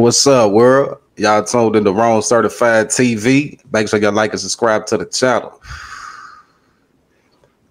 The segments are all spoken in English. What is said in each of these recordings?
What's up, world? Y'all tuned in the Rome Certified TV. Make sure y'all like and subscribe to the channel.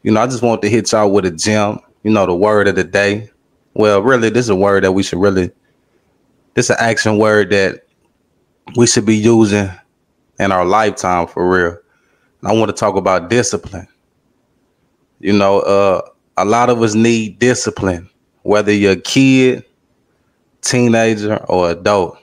You know, I just want to hit y'all with a gem. You know, the word of the day. Well, really, this is a word that we should really. This is an action word that we should be using in our lifetime for real. And I want to talk about discipline. You know, uh, a lot of us need discipline, whether you're a kid, teenager, or adult,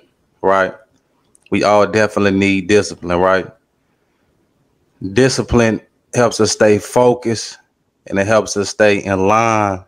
right? We all definitely need discipline, right? Discipline helps us stay focused and it helps us stay in line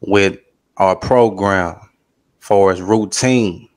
with our program for its routine.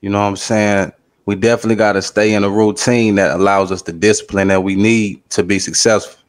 You know what I'm saying? We definitely got to stay in a routine that allows us the discipline that we need to be successful.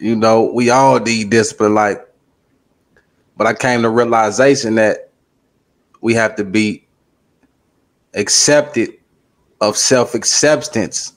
You know, we all need discipline, like, but I came to realization that we have to be accepted of self-acceptance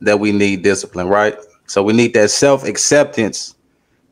that we need discipline, right? So we need that self-acceptance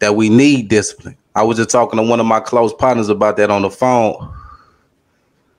that we need discipline. I was just talking to one of my close partners about that on the phone.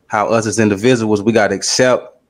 How us as individuals, we got to accept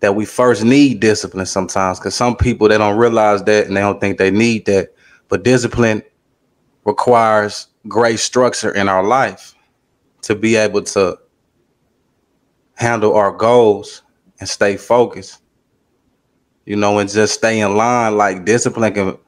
that we first need discipline sometimes because some people they don't realize that and they don't think they need that. But discipline requires great structure in our life to be able to handle our goals and stay focused. You know, and just stay in line. Like discipline can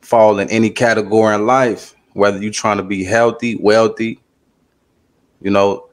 fall in any category in life, whether you're trying to be healthy, wealthy. You know,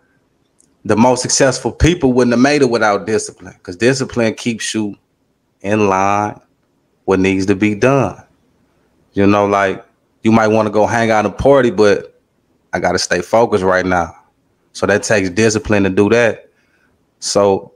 the most successful people wouldn't have made it without discipline because discipline keeps you in line what needs to be done. You know, like you might want to go hang out and party, but I got to stay focused right now. So that takes discipline to do that. So,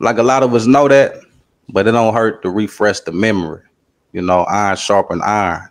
like a lot of us know that, but it don't hurt to refresh the memory. You know, iron sharpen iron.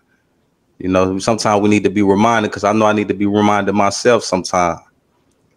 You know, sometimes we need to be reminded because I know I need to be reminded myself sometimes.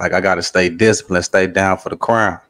Like I gotta stay disciplined, stay down for the crown.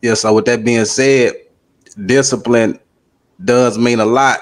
Yeah, so with that being said, discipline does mean a lot.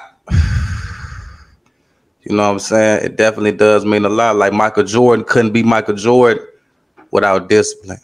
You know what I'm saying? It definitely does mean a lot. Like Michael Jordan couldn't be Michael Jordan without discipline.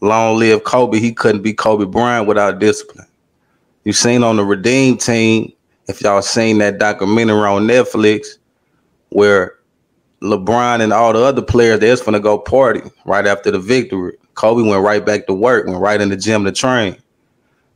Long live Kobe, he couldn't be Kobe Bryant without discipline. You seen on the Redeem team, if y'all seen that documentary on Netflix, where LeBron and all the other players, they're just gonna go party right after the victory. Kobe went right back to work, went right in the gym to train.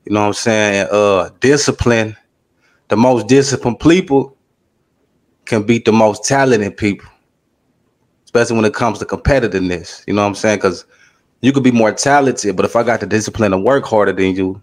You know what I'm saying? Uh, discipline, the most disciplined people can beat the most talented people, especially when it comes to competitiveness. You know what I'm saying? Because you could be more talented, but if I got the discipline to work harder than you,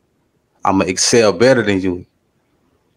I'm gonna excel better than you.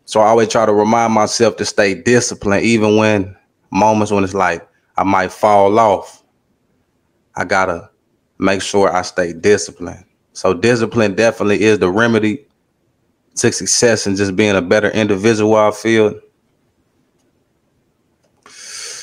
So I always try to remind myself to stay disciplined, even when moments when it's like I might fall off. I gotta make sure I stay disciplined. So discipline definitely is the remedy to success and just being a better individual. I feel,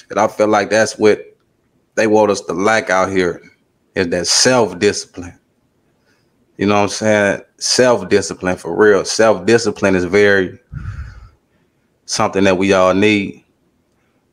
and I feel like that's what they want us to lack out here is that self discipline. You know what I'm saying? Self discipline for real. Self discipline is very something that we all need.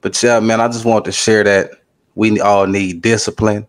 But yeah, man, I just want to share that we all need discipline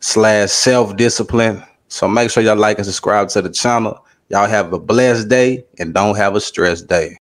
slash self discipline. So make sure y'all like and subscribe to the channel. Y'all have a blessed day and don't have a stressed day.